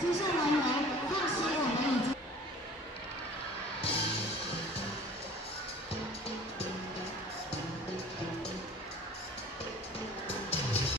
接下来呢后期我们已经